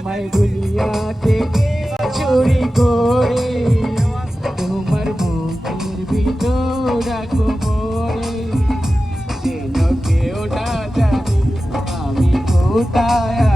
তোমার গুলিয়াতে চুরি করে? তোমার মুখের ভিতর রাখো মরে। যেন কেউ না জানি আমি কোথায়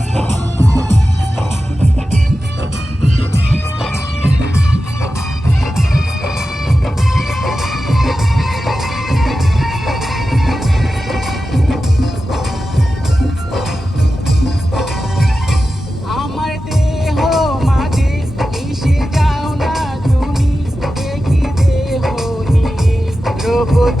put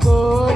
go.